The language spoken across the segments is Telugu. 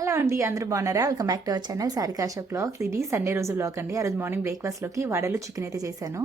హలో అండి అందరూ బాగున్నారా? Welcome back to our channel Sarika show ఇది సండే రోజు బ్లాగ్ అండి. ఆ రోజు మార్నింగ్ బ్రేక్ఫాస్ట్లోకి వడలు చికెన్ అయితే చేశాను.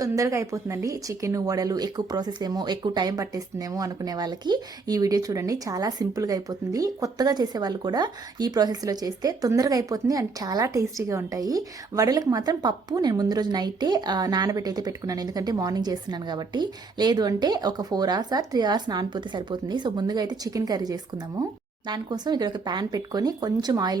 తొందరగా అయిపోతుందండి. చికెన్ వడలు ఎక్కువ ప్రాసెస్ ఏమో ఎక్కువ టైం పట్టేస్తుందేమో అనుకునే వాళ్ళకి ఈ వీడియో చూడండి. చాలా సింపుల్గా అయిపోతుంది. కొత్తగా చేసే వాళ్ళు కూడా ఈ ప్రాసెస్లో చేస్తే తొందరగా అయిపోతుంది అండ్ చాలా టేస్టీగా ఉంటాయి. వడలకు మాత్రం పప్పు నేను ముందు రోజు నైటే నానబెట్టి అయితే పెట్టుకున్నాను. ఎందుకంటే మార్నింగ్ చేస్తున్నాను కాబట్టి. లేదు అంటే ఒక four hours or three hours నానిపోతే సరిపోతుంది. సో ముందుగా అయితే చికెన్ కర్రీ చేసుకుందాము. దానికోసం ఇక్కడ ఒక ప్యాన్ పెట్టుకొని కొంచెం ఆయిల్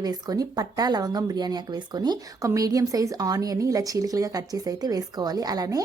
వేసుకొని పట్టా లవంగం బిర్యానీ ఆకు వేసుకొని ఒక మీడియం సైజ్ ఆనియన్ ఇలా చీలికలుగా కట్ చేసి అయితే వేసుకోవాలి. అలానే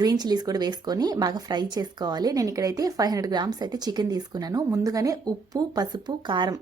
గ్రీన్ చిల్లీస్ కూడా వేసుకొని బాగా ఫ్రై చేసుకోవాలి. నేను ఇక్కడైతే ఫైవ్ హండ్రెడ్ గ్రామ్స్ అయితే చికెన్ తీసుకున్నాను. ముందుగానే ఉప్పు పసుపు కారం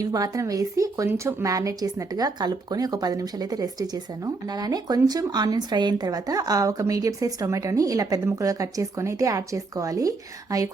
ఇవి మాత్రం వేసి కొంచెం మ్యారినేట్ చేసినట్టుగా కలుపుకొని ఒక పది నిమిషాలు అయితే రెస్ట్ చేశాను. అలానే కొంచెం ఆనియన్స్ ఫ్రై అయిన తర్వాత ఒక మీడియం సైజ్ టొమాటోని ఇలా పెద్ద ముక్కలుగా కట్ చేసుకొని అయితే యాడ్ చేసుకోవాలి.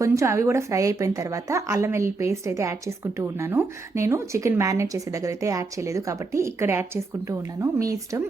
కొంచెం అవి కూడా ఫ్రై అయిపోయిన తర్వాత అల్లం వెల్లుల్లి పేస్ట్ అయితే యాడ్ చేసుకుంటూ ఉన్నాను నేను చికెన్ మ్యారినేట్ చేసే దగ్గర అయితే యాడ్ చేయలేదు కాబట్టి ఇక్కడ యాడ్ చేసుకుంటూ ఉన్నాను. మీ ఇష్టం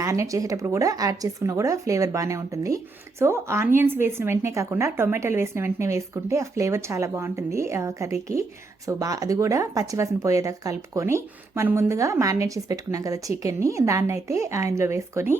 మ్యారినేట్ చేసేటప్పుడు కూడా యాడ్ చేసుకున్నా కూడా ఫ్లేవర్ బాగానే ఉంటుంది. సో ఆనియన్స్ వేసిన వెంటనే కాకుండా టొమాటోలు వేసిన వెంటనే వేసుకుంటే ఆ ఫ్లేవర్ చాలా బాగుంటుంది కర్రీకి. సో బా అది కూడా పచ్చివాసన పోయేదాకా కలుపుకొని మనం ముందుగా మ్యారినేట్ చేసి పెట్టుకున్నాం కదా చికెన్ని దాన్ని అయితే ఇందులో వేసుకొని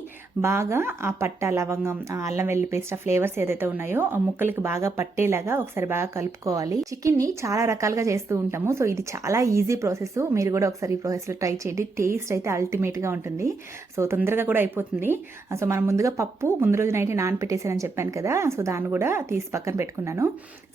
బాగా ఆ పట్ట లవంగం అల్లం వెల్లి పేస్ట్ ఆ ఫ్లేవర్స్ ఏదైతే ఉన్నాయో ముక్కలకి బాగా పట్టేలాగా ఒకసారి బాగా కలుపుకోవాలి. చికెన్ని చాలా రకాలుగా చేస్తూ ఉంటాము. సో ఇది చాలా ఈజీ ప్రాసెస్. మీరు కూడా ఒకసారి ఈ ప్రాసెస్లో ట్రై చేయండి. టేస్ట్ అయితే అల్టిమేట్గా ఉంటుంది. సో తొందరగా కూడా అయిపోతుంది. సో మనం ముందుగా పప్పు ముందు రోజు నైట్ నానపెట్టేసానని చెప్పాను కదా సో దాన్ని కూడా తీసి పక్కన పెట్టుకున్నాను.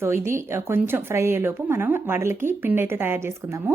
సో ఇది కొంచెం ఫ్రై అయ్యేలోపు మనం వడలకి పిండి అయితే తయారు చేసుకుందాము.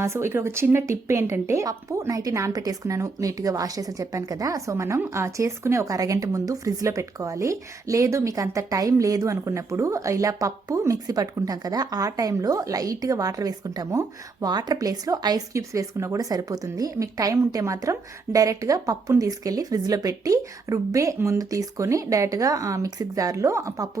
సో ఇక్కడ ఒక చిన్న టిప్ ఏంటంటే పప్పు నైట్ నానపెట్టేసుకున్నాను నీట్గా వాష్ చేసి చెప్పాను కదా సో మనం చేసుకునే ఒక అరగంట ముందు ఫ్రిడ్జ్లో పెట్టుకోవాలి. లేదు మీకు అంత టైం లేదు అనుకున్నప్పుడు ఇలా పప్పు మిక్సీ పట్టుకుంటాం కదా ఆ టైంలో లైట్గా వాటర్ వేసుకుంటాము. వాటర్ ప్లేస్లో ఐస్ క్యూబ్స్ వేసుకున్నా కూడా సరిపోతుంది. మీకు టైం ఉంటే మాత్రం డైరెక్ట్గా పప్పును తీసుకెళ్ళి ఫ్రిడ్జ్లో పెట్టి రుబ్బే ముందు తీసుకొని డైరెక్ట్గా మిక్సీ జార్లో పప్పు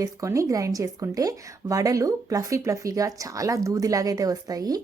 వేసుకొని గ్రైండ్ చేసుకుంటే వడలు ప్లఫీ ప్లఫీగా చాలా దూదిలాగా అయితే వస్తాయి.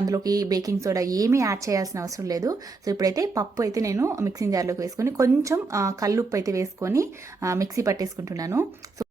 అందులోకి బేకింగ్ సోడా ఏమీ యాడ్ చేయాల్సిన అవసరం లేదు. సో ఇప్పుడైతే పప్పు అయితే నేను మిక్సింగ్ జార్లోకి వేసుకొని కొంచెం కల్లుప్పు అయితే వేసుకొని మిక్సీ పట్టేసుకుంటున్నాను. సో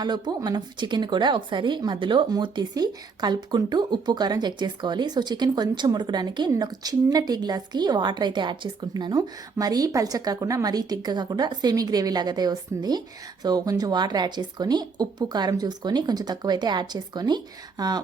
ఆలోపు మనం చికెన్ కూడా ఒకసారి మధ్యలో మూత తీసి కలుపుకుంటూ ఉప్పు కారం చెక్ చేసుకోవాలి. సో చికెన్ కొంచెం ఉడకడానికి నేను ఒక చిన్న టీ గ్లాస్కి వాటర్ అయితే యాడ్ చేసుకుంటున్నాను. మరీ పల్చగా కాకుండా మరీ తిగ్గ కాకుండా సెమీ గ్రేవీ లాగా అయితే వస్తుంది. సో కొంచెం వాటర్ యాడ్ చేసుకొని ఉప్పు కారం చూసుకొని కొంచెం తక్కువ అయితే యాడ్ చేసుకొని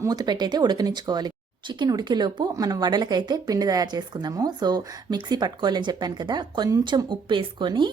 మూత పెట్టి అయితే ఉడకనిచ్చుకోవాలి. చికెన్ ఉడికేలోపు మనం వడలకైతే పిండి తయారు చేసుకుందాము. సో మిక్సీ పట్టుకోవాలని చెప్పాను కదా కొంచెం ఉప్పు వేసుకొని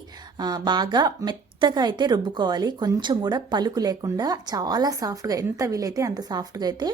బాగా మెత్తగా అయితే రుబ్బుకోవాలి. కొంచెం కూడా పలుకు లేకుండా చాలా సాఫ్ట్గా ఎంత వీలైతే అంత సాఫ్ట్గా అయితే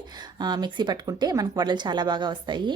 మిక్సీ పట్టుకుంటే మనకు వడలు చాలా బాగా వస్తాయి.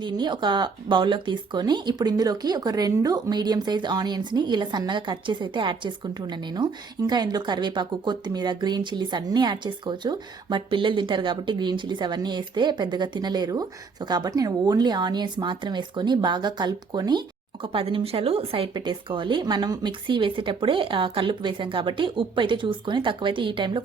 దీన్ని ఒక బౌల్లోకి తీసుకొని ఇప్పుడు ఇందులోకి ఒక రెండు మీడియం సైజ్ ఆనియన్స్ని ఇలా సన్నగా కట్ చేసి అయితే యాడ్ చేసుకుంటున్నాను నేను. ఇంకా ఇందులో కరివేపాకు కొత్తిమీర గ్రీన్ చిల్లీస్ అన్నీ యాడ్ చేసుకోవచ్చు. బట్ పిల్లలు తింటారు కాబట్టి గ్రీన్ చిల్లీస్ అవన్నీ వేస్తే పెద్దగా తినలేరు. సో కాబట్టి నేను ఓన్లీ ఆనియన్స్ మాత్రం వేసుకొని బాగా కలుపుకొని ఒక పది నిమిషాలు సైడ్ పెట్టేసుకోవాలి. మనం మిక్సీ వేసేటప్పుడే కల్లుపు కల్లుప్పు వేసాం కాబట్టి ఉప్పు అయితే చూసుకొని తక్కువైతే ఈ టైంలో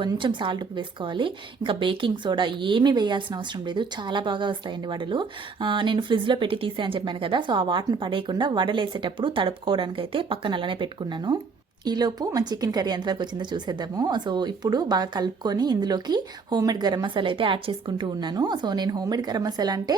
కొంచెం సాల్ట్ ఉప్పు వేసుకోవాలి. ఇంకా బేకింగ్ సోడా ఏమీ వేయాల్సిన అవసరం లేదు. చాలా బాగా వస్తాయండి వడలు. నేను ఫ్రిడ్జ్లో పెట్టి తీసాయని చెప్పాను కదా సో ఆ వాటర్ని పడేయకుండా వడలు వేసేటప్పుడు తడుపుకోవడానికి అయితే పక్కన అలానే పెట్టుకున్నాను. ఈలోపు మన చికెన్ కర్రీ ఎంతవరకు వచ్చిందో చూసేద్దాము. సో ఇప్పుడు బాగా కలుపుకొని ఇందులోకి హోమ్ మేడ్ గరం మసాలా అయితే యాడ్ చేసుకుంటూ ఉన్నాను. సో నేను హోమ్ మేడ్ గరం మసాలా అంటే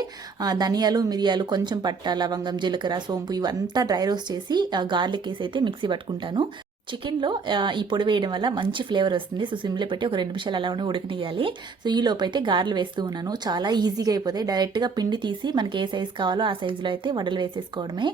ధనియాలు మిరియాలు కొంచెం పట్ట లవంగం జీలకర్ర సోంపు ఇవంతా డ్రై రోస్ట్ చేసి గార్లిక్ వేసి అయితే మిక్సీ పట్టుకుంటాను. చికెన్లో ఈ పొడి వేయడం వల్ల మంచి ఫ్లేవర్ వస్తుంది. సో సిమ్లో పెట్టి ఒక రెండు నిమిషాలు అలా ఉండి ఉడకనియాలి సో ఈ లోపు అయితే గారెలు వేస్తూ ఉన్నాను. చాలా ఈజీగా అయిపోతాయి. డైరెక్ట్గా పిండి తీసి మనకి ఏ సైజు కావాలో ఆ సైజులో అయితే వడలు వేసేసుకోవడమే.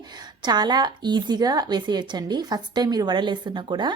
చాలా ఈజీగా వేసేయచ్చండి. ఫస్ట్ టైం మీరు వడలు వేస్తున్నా కూడా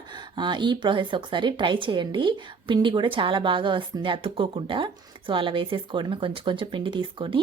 ఈ ప్రాసెస్ ఒకసారి ట్రై చేయండి. పిండి కూడా చాలా బాగా వస్తుంది అతుక్కోకుండా. సో అలా వేసేసుకోవడమే. కొంచెం కొంచెం పిండి తీసుకొని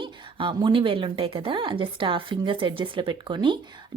ముని వేళ్ళు ఉంటాయి కదా జస్ట్ ఆ ఫింగర్స్ ఎడ్జెస్లో పెట్టుకొని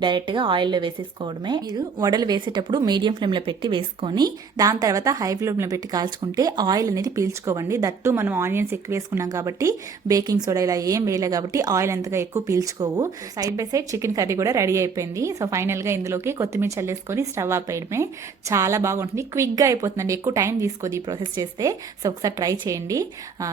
డైరెక్ట్గా ఆయిల్లో వేసేసుకోవడమే. మీరు వడలు వేసేటప్పుడు మీడియం ఫ్లేమ్లో పెట్టి వేసుకొని దాని తర్వాత హై ఫ్లేమ్లో పెట్టి కాల్చుకుంటే ఆయిల్ అనేది పీల్చుకోవండి. దట్టు మనం ఆనియన్స్ ఎక్కువ వేసుకున్నాం కాబట్టి బేకింగ్ సోడా ఇలా ఏం వేయలే కాబట్టి ఆయిల్ అంతగా ఎక్కువ పీల్చుకోవు. Side by side chicken curry కూడా రెడీ అయిపోయింది. సో ఫైనల్గా ఇందులోకి కొత్తిమీర చల్లేసుకొని స్టవ్ ఆపేయడమే చాలా బాగుంటుంది. క్విక్గా అయిపోతుందండి. ఎక్కువ టైం తీసుకోదు ఈ ప్రాసెస్ చేస్తే సో ఒకసారి ట్రై చేయండి.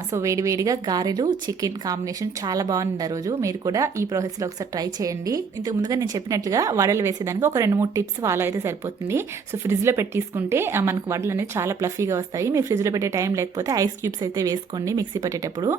సో వేడివేడిగా గారెలు చికెన్ కాంబినేషన్ చాలా బాగుంది ఆ రోజు. మీరు కూడా ఈ ప్రాసెస్లో ఒకసారి ట్రై చేయండి. ఇంతకు ముందుగా నేను చెప్పినట్లుగా వడలు వేసేదానికి ఒక రెండు మూడు టిప్స్ ఫాలో అయితే సరిపోతుంది. సో ఫ్రిడ్జ్లో పెట్టి తీసుకుంటే మనకు వడలు అనేది చాలా ప్లఫీగా వస్తాయి. మీరు ఫ్రిడ్జ్లో పెట్టే టైం లేకపోతే ఐస్ క్యూబ్స్ అయితే వేసుకోండి మిక్సీ పట్టేటప్పుడు.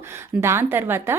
దాని తర్వాత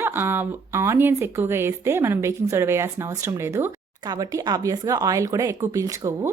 ఆనియన్స్ ఎక్కువగా వేస్తే మనం బేకింగ్ సోడా వేయాల్సిన అవసరం లేదు. కాబట్టి ఆబ్వియస్గా ఆయిల్ కూడా ఎక్కువ పీల్చుకోవు.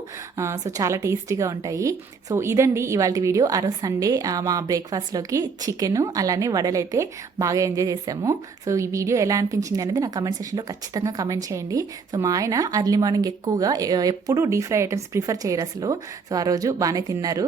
సో చాలా టేస్టీగా ఉంటాయి. సో ఇదండి ఇవాళ వీడియో ఆ రోజు సండే మా బ్రేక్ఫాస్ట్లోకి చికెన్ అలానే వడలు అయితే బాగా ఎంజాయ్ చేసాము. సో ఈ వీడియో ఎలా అనిపించింది అనేది నా కమెంట్ సెక్షన్లో ఖచ్చితంగా కమెంట్ చేయండి. సో మా ఆయన అర్లీ మార్నింగ్ ఎక్కువగా ఎప్పుడూ డీప్ ఫ్రై ఐటమ్స్ ప్రిఫర్ చేయరు అసలు. సో ఆ రోజు బాగానే తిన్నారు.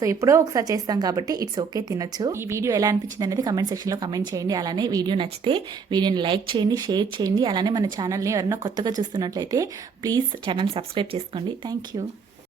సో ఎప్పుడో ఒకసారి చేస్తాం కాబట్టి ఇట్స్ ఓకే తినొచ్చు. ఈ వీడియో ఎలా అనిపించింది అనేది కమెంట్ సెక్షన్లో కమెంట్ చేయండి. అలానే వీడియో నచ్చితే వీడియోని లైక్ చేయండి షేర్ చేయండి. అలానే మన ఛానల్ని ఎవరైనా కొత్తగా చూస్తున్నట్లయితే ప్లీజ్ ఛానల్ సబ్స్క్రైబ్ చేసుకోండి. Thank you